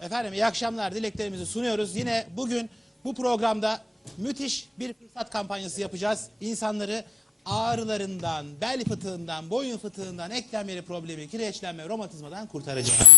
Efendim iyi akşamlar dileklerimizi sunuyoruz. Yine bugün bu programda müthiş bir fırsat kampanyası yapacağız. İnsanları ağrılarından, bel fıtığından, boyun fıtığından, eklem yeri problemi, kireçlenme, romatizmadan kurtaracağız.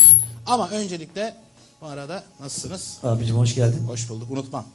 Ama öncelikle bu arada nasılsınız? Abicim hoş geldin. Hoş bulduk unutmam.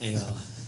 Eyvallah.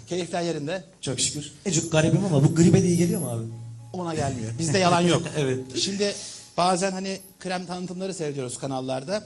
Keyifler yerinde. Çok şükür. Ecuk garibim ama bu gribe de iyi geliyor mu abi? Ona gelmiyor. Bizde yalan yok. Evet. Şimdi bazen hani krem tanıtımları seyrediyoruz kanallarda.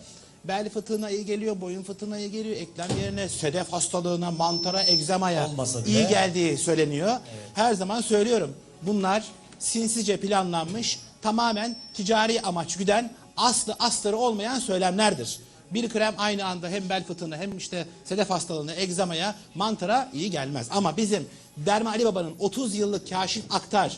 Bel fıtığına iyi geliyor, boyun fıtığına iyi geliyor, eklem yerine, sedef hastalığına, mantara, egzamaya Olmasa bile. iyi geldiği söyleniyor. Her zaman söylüyorum. Bunlar sinsice planlanmış, tamamen ticari amaç güden, aslı astarı olmayan söylemlerdir. Bir krem aynı anda hem bel fıtığına hem işte sedef hastalığına, egzamaya, mantara iyi gelmez. Ama bizim Derman Ali Baba'nın 30 yıllık kaşif aktar,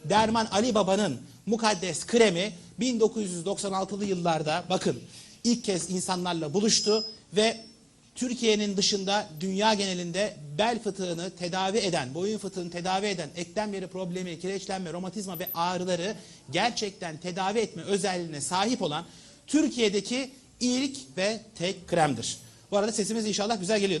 Derman Ali Baba'nın mukaddes kremi 1996'lı yıllarda bakın ilk kez insanlarla buluştu ve Türkiye'nin dışında dünya genelinde bel fıtığını tedavi eden, boyun fıtığını tedavi eden, eklem yeri problemi, kireçlenme, romatizma ve ağrıları gerçekten tedavi etme özelliğine sahip olan Türkiye'deki ilk ve tek kremdir. Bu arada sesimiz inşallah güzel geliyor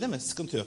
değil mi? Sıkıntı yok.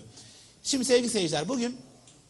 Şimdi sevgili seyirciler bugün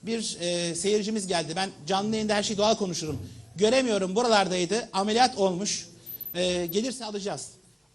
bir e, seyircimiz geldi. Ben canlı yayında her şeyi doğal konuşurum. Göremiyorum buralardaydı. Ameliyat olmuş. E, gelirse alacağız.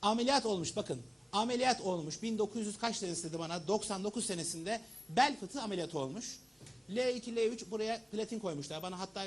Ameliyat olmuş bakın. Ameliyat olmuş. 1900 kaç senesinde bana? 99 senesinde bel fıtığı ameliyatı olmuş. L2, L3 buraya platin koymuşlar. Bana hatta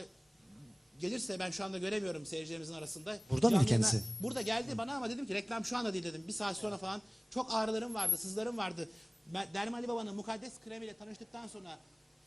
gelirse ben şu anda göremiyorum seyircilerimizin arasında. Burada yayına- kendisi? Burada geldi bana ama dedim ki reklam şu anda değil dedim. Bir saat sonra falan çok ağrılarım vardı, sızlarım vardı. Ben Derman Ali Baba'nın mukaddes kremiyle tanıştıktan sonra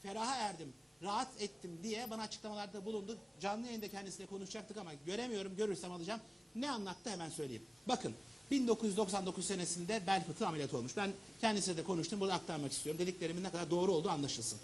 feraha erdim, rahat ettim diye bana açıklamalarda bulundu. Canlı yayında kendisiyle konuşacaktık ama göremiyorum, görürsem alacağım. Ne anlattı hemen söyleyeyim. Bakın 1999 senesinde bel fıtığı ameliyatı olmuş. Ben kendisiyle de konuştum, burada aktarmak istiyorum. Dediklerimin ne kadar doğru olduğu anlaşılsın.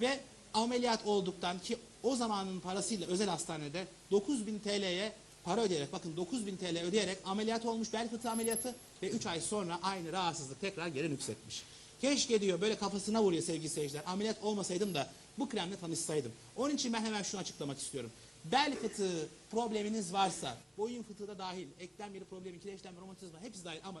Ve ameliyat olduktan ki o zamanın parasıyla özel hastanede 9000 TL'ye para ödeyerek bakın 9000 TL ödeyerek ameliyat olmuş bel fıtığı ameliyatı ve 3 ay sonra aynı rahatsızlık tekrar geri nüksetmiş. Keşke diyor böyle kafasına vuruyor sevgili seyirciler. Ameliyat olmasaydım da bu kremle tanışsaydım. Onun için ben hemen şunu açıklamak istiyorum. Bel fıtığı probleminiz varsa, boyun fıtığı da dahil, eklem yeri problemi, kireçlenme, romatizma hepsi dahil ama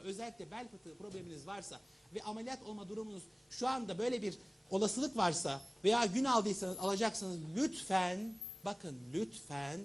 özellikle bel fıtığı probleminiz varsa ve ameliyat olma durumunuz şu anda böyle bir olasılık varsa veya gün aldıysanız alacaksınız lütfen bakın lütfen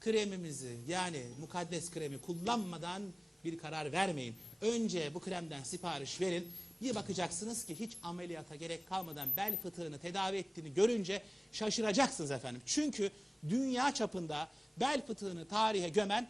kremimizi yani mukaddes kremi kullanmadan bir karar vermeyin. Önce bu kremden sipariş verin. Bir bakacaksınız ki hiç ameliyata gerek kalmadan bel fıtığını tedavi ettiğini görünce şaşıracaksınız efendim. Çünkü dünya çapında bel fıtığını tarihe gömen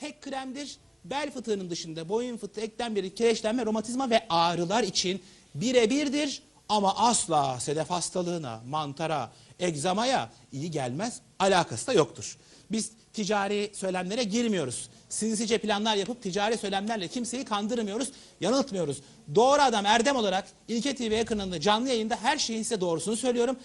tek kremdir. Bel fıtığının dışında boyun fıtığı, eklem yeri, kireçlenme, romatizma ve ağrılar için birebirdir. Ama asla sedef hastalığına, mantara, egzamaya iyi gelmez. Alakası da yoktur. Biz ticari söylemlere girmiyoruz. Sinsice planlar yapıp ticari söylemlerle kimseyi kandırmıyoruz, yanıltmıyoruz. Doğru adam Erdem olarak İlke TV ekranında canlı yayında her şeyin size doğrusunu söylüyorum.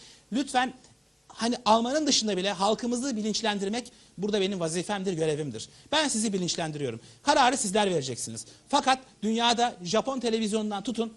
Lütfen hani Alman'ın dışında bile halkımızı bilinçlendirmek burada benim vazifemdir, görevimdir. Ben sizi bilinçlendiriyorum. Kararı sizler vereceksiniz. Fakat dünyada Japon televizyonundan tutun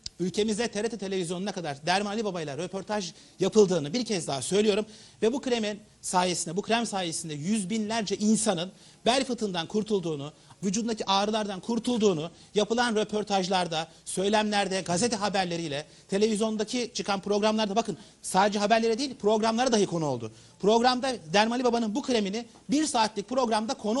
ülkemizde TRT televizyonuna kadar Derman Ali Baba ile röportaj yapıldığını bir kez daha söylüyorum. Ve bu kremin sayesinde, bu krem sayesinde yüz binlerce insanın bel fıtığından kurtulduğunu, vücudundaki ağrılardan kurtulduğunu yapılan röportajlarda, söylemlerde, gazete haberleriyle, televizyondaki çıkan programlarda bakın sadece haberlere değil programlara dahi konu oldu. Programda Derman Ali Baba'nın bu kremini bir saatlik programda konu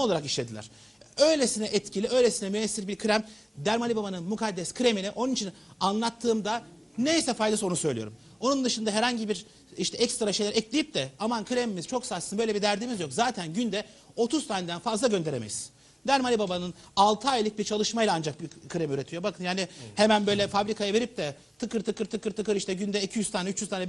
olarak işlediler. Öylesine etkili, öylesine müessir bir krem. Dermali Baba'nın mukaddes kremini onun için anlattığımda neyse faydası onu söylüyorum. Onun dışında herhangi bir işte ekstra şeyler ekleyip de aman kremimiz çok saçsın böyle bir derdimiz yok. Zaten günde 30 taneden fazla gönderemeyiz. Dermali Baba'nın 6 aylık bir çalışmayla ancak bir krem üretiyor. Bakın yani hemen böyle fabrikaya verip de tıkır tıkır tıkır tıkır işte günde 200 tane, 300 tane,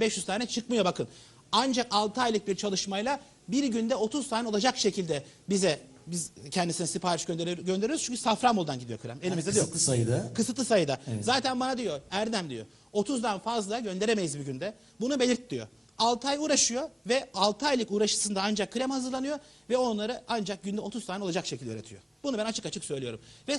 500 tane çıkmıyor bakın. Ancak 6 aylık bir çalışmayla bir günde 30 tane olacak şekilde bize biz kendisine sipariş gönderir, gönderiyoruz çünkü Safranbolu'dan gidiyor krem. Elimizde de yok. Kısıtlı sayıda. Kısıtlı sayıda. Zaten bana diyor Erdem diyor 30'dan fazla gönderemeyiz bir günde. Bunu belirt diyor. 6 ay uğraşıyor ve 6 aylık uğraşısında ancak krem hazırlanıyor ve onları ancak günde 30 tane olacak şekilde üretiyor. Bunu ben açık açık söylüyorum. Ve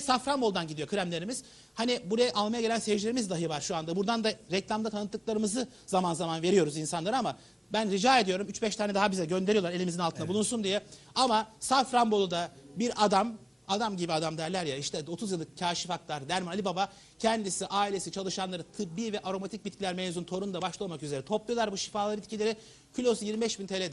Safranbolu'dan gidiyor kremlerimiz. Hani buraya almaya gelen seyircilerimiz dahi var şu anda. Buradan da reklamda tanıttıklarımızı zaman zaman veriyoruz insanlara ama ben rica ediyorum 3-5 tane daha bize gönderiyorlar elimizin altında bulunsun diye. Ama Safranbolu'da bir adam adam gibi adam derler ya işte 30 yıllık kaşif aktar Derman Ali Baba kendisi ailesi çalışanları tıbbi ve aromatik bitkiler mezun torunu da başta olmak üzere topluyorlar bu şifalı bitkileri kilosu 25 bin TL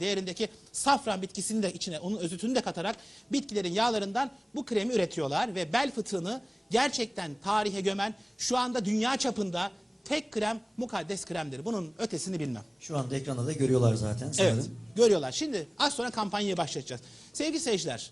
değerindeki safran bitkisini de içine onun özütünü de katarak bitkilerin yağlarından bu kremi üretiyorlar ve bel fıtığını gerçekten tarihe gömen şu anda dünya çapında tek krem mukaddes kremdir. Bunun ötesini bilmem. Şu anda ekranda da görüyorlar zaten sanırım. Evet görüyorlar. Şimdi az sonra kampanyayı başlatacağız. Sevgili seyirciler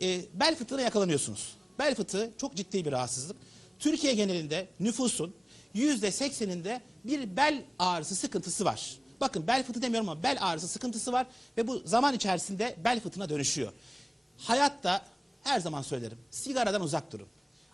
e, bel fıtığına yakalanıyorsunuz. Bel fıtığı çok ciddi bir rahatsızlık. Türkiye genelinde nüfusun yüzde sekseninde bir bel ağrısı sıkıntısı var. Bakın bel fıtığı demiyorum ama bel ağrısı sıkıntısı var ve bu zaman içerisinde bel fıtığına dönüşüyor. Hayatta her zaman söylerim sigaradan uzak durun.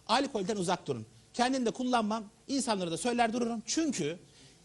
Alkolden uzak durun. Kendim de kullanmam, insanlara da söyler dururum. Çünkü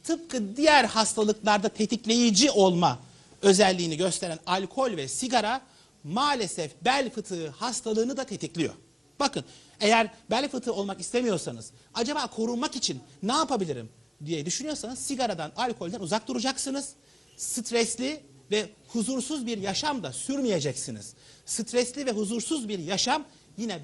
tıpkı diğer hastalıklarda tetikleyici olma özelliğini gösteren alkol ve sigara maalesef bel fıtığı hastalığını da tetikliyor. Bakın eğer bel fıtığı olmak istemiyorsanız acaba korunmak için ne yapabilirim diye düşünüyorsanız sigaradan, alkolden uzak duracaksınız. Stresli ve huzursuz bir yaşam da sürmeyeceksiniz. Stresli ve huzursuz bir yaşam yine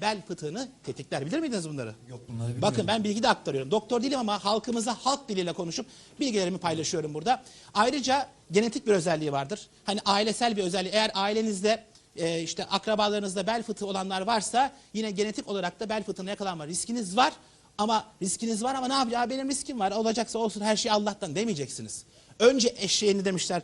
bel fıtığını tetikler. Bilir miydiniz bunları? Yok, bunları bilmiyorum. Bakın ben bilgi de aktarıyorum. Doktor değilim ama halkımıza halk diliyle konuşup bilgilerimi paylaşıyorum burada. Ayrıca genetik bir özelliği vardır. Hani ailesel bir özelliği. Eğer ailenizde e, işte akrabalarınızda bel fıtığı olanlar varsa yine genetik olarak da bel fıtığına yakalanma riskiniz var. Ama riskiniz var ama ne yapacağım benim riskim var olacaksa olsun her şey Allah'tan demeyeceksiniz. Önce eşeğini demişler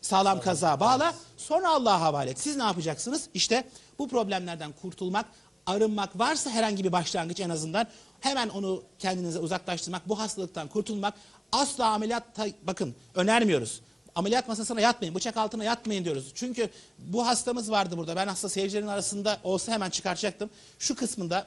sağlam kaza bağla sonra Allah'a havale et. Siz ne yapacaksınız? İşte bu problemlerden kurtulmak, arınmak varsa herhangi bir başlangıç en azından hemen onu kendinize uzaklaştırmak, bu hastalıktan kurtulmak asla ameliyatta bakın önermiyoruz. Ameliyat masasına yatmayın, bıçak altına yatmayın diyoruz. Çünkü bu hastamız vardı burada. Ben hasta seyircilerin arasında olsa hemen çıkartacaktım. Şu kısmında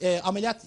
e, ameliyat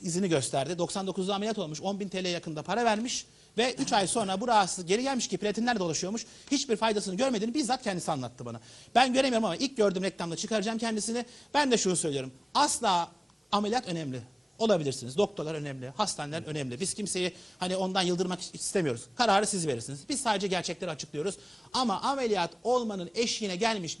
izini gösterdi. 99'da ameliyat olmuş. 10 bin TL yakında para vermiş. Ve 3 ay sonra bu rahatsız geri gelmiş ki platinler dolaşıyormuş. Hiçbir faydasını görmediğini bizzat kendisi anlattı bana. Ben göremiyorum ama ilk gördüğüm reklamda çıkaracağım kendisini. Ben de şunu söylüyorum. Asla ameliyat önemli. Olabilirsiniz. Doktorlar önemli. Hastaneler önemli. Biz kimseyi hani ondan yıldırmak istemiyoruz. Kararı siz verirsiniz. Biz sadece gerçekleri açıklıyoruz. Ama ameliyat olmanın eşiğine gelmiş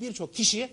birçok kişi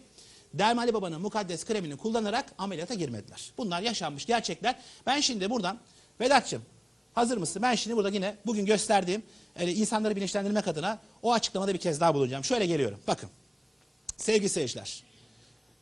Dermali Baba'nın mukaddes kremini kullanarak ameliyata girmediler. Bunlar yaşanmış gerçekler. Ben şimdi buradan Vedat'cığım hazır mısın? Ben şimdi burada yine bugün gösterdiğim e, insanları bilinçlendirmek adına o açıklamada bir kez daha bulunacağım. Şöyle geliyorum. Bakın sevgili seyirciler.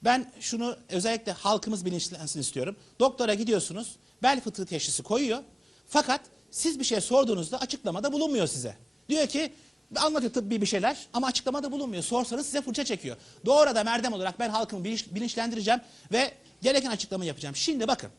Ben şunu özellikle halkımız bilinçlensin istiyorum. Doktora gidiyorsunuz, bel fıtığı teşhisi koyuyor. Fakat siz bir şey sorduğunuzda açıklamada bulunmuyor size. Diyor ki anlatıyor tıbbi bir şeyler ama açıklamada bulunmuyor. Sorsanız size fırça çekiyor. Doğru da merdem olarak ben halkımı bilinç- bilinçlendireceğim ve gereken açıklama yapacağım. Şimdi bakın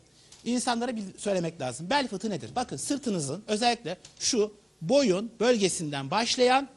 insanlara söylemek lazım. Bel fıtığı nedir? Bakın sırtınızın özellikle şu boyun bölgesinden başlayan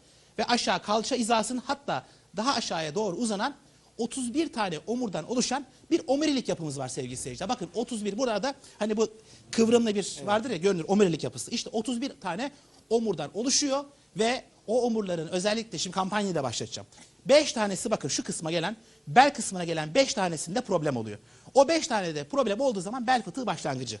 ve aşağı kalça hizasının hatta daha aşağıya doğru uzanan 31 tane omurdan oluşan bir omurilik yapımız var sevgili seyirciler. Bakın 31 burada hani bu kıvrımlı bir vardır ya görünür omurilik yapısı. İşte 31 tane omurdan oluşuyor ve o omurların özellikle şimdi kampanyayı da başlatacağım. 5 tanesi bakın şu kısma gelen bel kısmına gelen 5 tanesinde problem oluyor. O 5 tane de problem olduğu zaman bel fıtığı başlangıcı.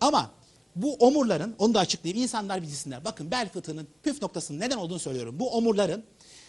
Ama bu omurların, onu da açıklayayım, insanlar bilsinler. Bakın bel fıtığının püf noktasının neden olduğunu söylüyorum. Bu omurların,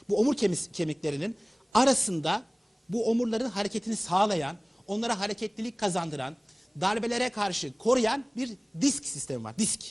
bu omur kemiklerinin arasında bu omurların hareketini sağlayan, onlara hareketlilik kazandıran, darbelere karşı koruyan bir disk sistemi var. Disk.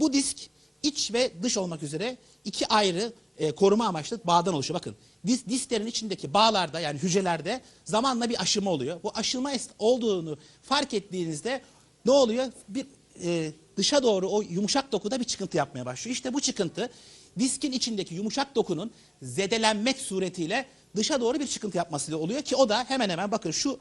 Bu disk iç ve dış olmak üzere iki ayrı e, koruma amaçlı bağdan oluşuyor. Bakın dis, disklerin içindeki bağlarda yani hücrelerde zamanla bir aşımı oluyor. Bu aşılma olduğunu fark ettiğinizde ne oluyor? Bir e, dışa doğru o yumuşak dokuda bir çıkıntı yapmaya başlıyor. İşte bu çıkıntı diskin içindeki yumuşak dokunun zedelenmek suretiyle dışa doğru bir çıkıntı yapmasıyla oluyor ki o da hemen hemen bakın şu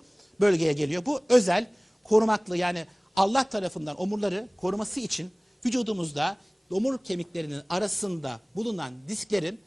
bölgeye geliyor. Bu özel korumaklı yani Allah tarafından omurları koruması için vücudumuzda omur kemiklerinin arasında bulunan disklerin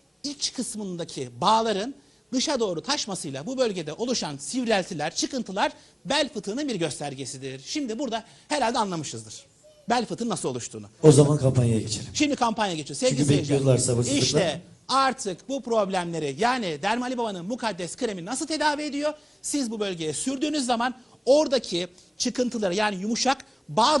iç kısmındaki bağların dışa doğru taşmasıyla bu bölgede oluşan sivreltiler, çıkıntılar bel fıtığının bir göstergesidir. Şimdi burada herhalde anlamışızdır. Bel fıtığı nasıl oluştuğunu. O zaman kampanyaya geçelim. Şimdi kampanya geçiyor. Sevgili Çünkü bekliyorlar sabırsızlıkla. İşte artık bu problemleri yani Dermali Baba'nın mukaddes kremi nasıl tedavi ediyor? Siz bu bölgeye sürdüğünüz zaman oradaki çıkıntıları yani yumuşak bağ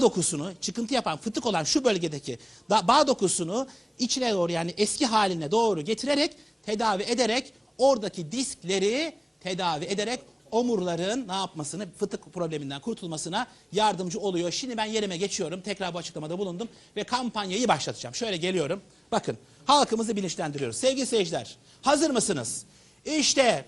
dokusunu, çıkıntı yapan fıtık olan şu bölgedeki bağ dokusunu içine doğru yani eski haline doğru getirerek, tedavi ederek oradaki diskleri tedavi ederek omurların ne yapmasını, fıtık probleminden kurtulmasına yardımcı oluyor. Şimdi ben yerime geçiyorum. Tekrar bu açıklamada bulundum ve kampanyayı başlatacağım. Şöyle geliyorum. Bakın halkımızı bilinçlendiriyoruz. Sevgili seyirciler hazır mısınız? İşte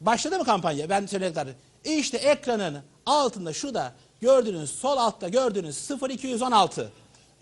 başladı mı kampanya? Ben söyledim. İşte ekranın altında şu da gördüğünüz sol altta gördüğünüz 0216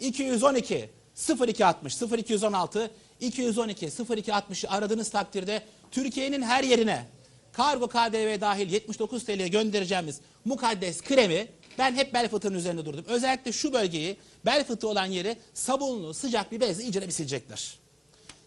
212 0260 0216 212 0260'ı aradığınız takdirde Türkiye'nin her yerine kargo KDV dahil 79 TL'ye göndereceğimiz mukaddes kremi ben hep bel fıtığının üzerinde durdum. Özellikle şu bölgeyi bel fıtığı olan yeri sabunlu sıcak bir bezle iyice bir silecekler.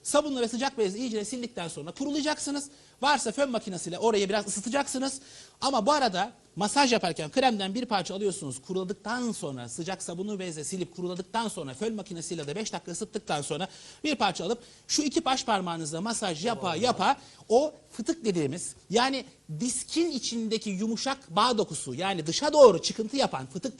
Sabunla ve sıcak bezle iyice sildikten sonra kurulayacaksınız. Varsa fön makinesiyle orayı biraz ısıtacaksınız. Ama bu arada masaj yaparken kremden bir parça alıyorsunuz. Kuruladıktan sonra sıcak sabunu bezle silip kuruladıktan sonra fön makinesiyle de 5 dakika ısıttıktan sonra bir parça alıp şu iki baş parmağınızla masaj yapa yapa o fıtık dediğimiz yani diskin içindeki yumuşak bağ dokusu yani dışa doğru çıkıntı yapan fıtık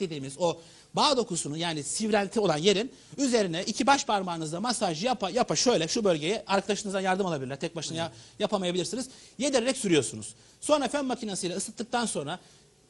dediğimiz o bağ dokusunu yani sivrelti olan yerin üzerine iki baş parmağınızla masaj yapa yapa şöyle şu bölgeye arkadaşınızdan yardım alabilirler. Tek başına ya- yapamayabilirsiniz. Yedirerek sürüyorsunuz. Sonra fön makinesiyle ısıttıktan sonra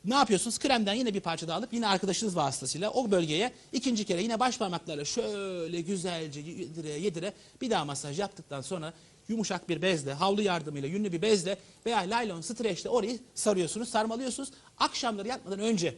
ne yapıyorsunuz? Kremden yine bir parça daha alıp yine arkadaşınız vasıtasıyla o bölgeye ikinci kere yine baş parmaklarla şöyle güzelce yedire yedire bir daha masaj yaptıktan sonra yumuşak bir bezle, havlu yardımıyla, yünlü bir bezle veya laylon streçle orayı sarıyorsunuz, sarmalıyorsunuz. Akşamları yatmadan önce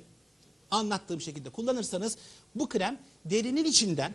anlattığım şekilde kullanırsanız bu krem derinin içinden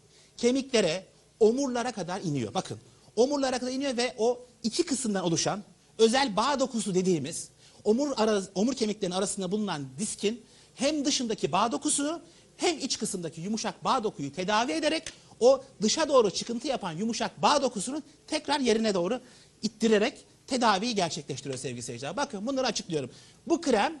kemiklere, omurlara kadar iniyor. Bakın omurlara kadar iniyor ve o iki kısımdan oluşan özel bağ dokusu dediğimiz omur, ara, omur kemiklerinin arasında bulunan diskin hem dışındaki bağ dokusunu hem iç kısımdaki yumuşak bağ dokuyu tedavi ederek o dışa doğru çıkıntı yapan yumuşak bağ dokusunu tekrar yerine doğru ittirerek tedaviyi gerçekleştiriyor sevgili seyirciler. Bakın bunları açıklıyorum. Bu krem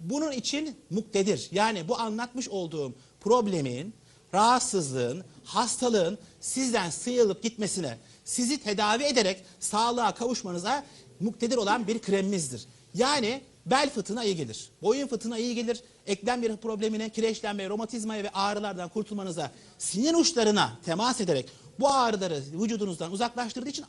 bunun için muktedir. Yani bu anlatmış olduğum problemin, rahatsızlığın, hastalığın sizden sıyrılıp gitmesine, sizi tedavi ederek sağlığa kavuşmanıza muktedir olan bir kremimizdir. Yani bel fıtığına iyi gelir, boyun fıtığına iyi gelir, eklem bir problemine, kireçlenmeye, romatizmaya ve ağrılardan kurtulmanıza, sinir uçlarına temas ederek bu ağrıları vücudunuzdan uzaklaştırdığı için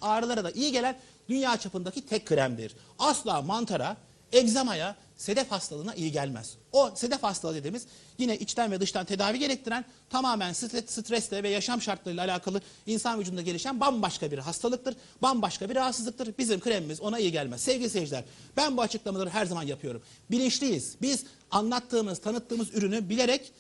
ağrılara da iyi gelen dünya çapındaki tek kremdir. Asla mantara, egzamaya, sedef hastalığına iyi gelmez. O sedef hastalığı dediğimiz yine içten ve dıştan tedavi gerektiren tamamen stres, stresle ve yaşam şartlarıyla alakalı insan vücudunda gelişen bambaşka bir hastalıktır. Bambaşka bir rahatsızlıktır. Bizim kremimiz ona iyi gelmez. Sevgili seyirciler ben bu açıklamaları her zaman yapıyorum. Bilinçliyiz. Biz anlattığımız, tanıttığımız ürünü bilerek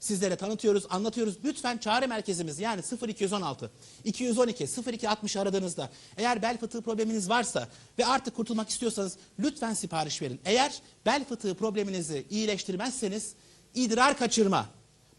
sizlere tanıtıyoruz, anlatıyoruz. Lütfen çağrı merkezimiz yani 0216 212 0260 aradığınızda eğer bel fıtığı probleminiz varsa ve artık kurtulmak istiyorsanız lütfen sipariş verin. Eğer bel fıtığı probleminizi iyileştirmezseniz idrar kaçırma,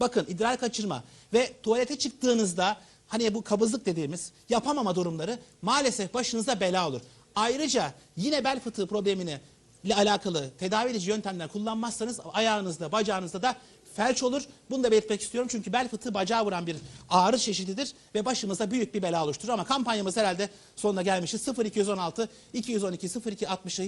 bakın idrar kaçırma ve tuvalete çıktığınızda hani bu kabızlık dediğimiz yapamama durumları maalesef başınıza bela olur. Ayrıca yine bel fıtığı problemini ile alakalı tedavi edici yöntemler kullanmazsanız ayağınızda, bacağınızda da felç olur. Bunu da belirtmek istiyorum çünkü bel fıtığı bacağı vuran bir ağrı çeşididir ve başımıza büyük bir bela oluşturur. Ama kampanyamız herhalde sonuna gelmişiz. 0216 212 0260'ı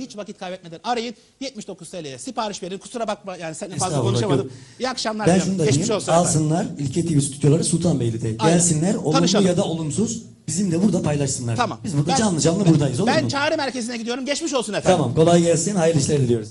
hiç vakit kaybetmeden arayın. 79 TL'ye sipariş verin. Kusura bakma yani seninle fazla konuşamadım. İyi akşamlar Ben şunu da Geçmiş diyeyim. olsun. efendim. Alsınlar İlke TV stüdyoları Sultanbeyli'de. Gelsinler olumlu Tanışalım. ya da olumsuz bizimle burada paylaşsınlar. Tamam. Biz burada Ben- canlı canlı buradayız olur Ben mu? çağrı merkezine gidiyorum. Geçmiş olsun efendim. Tamam kolay gelsin hayırlı işler diliyoruz.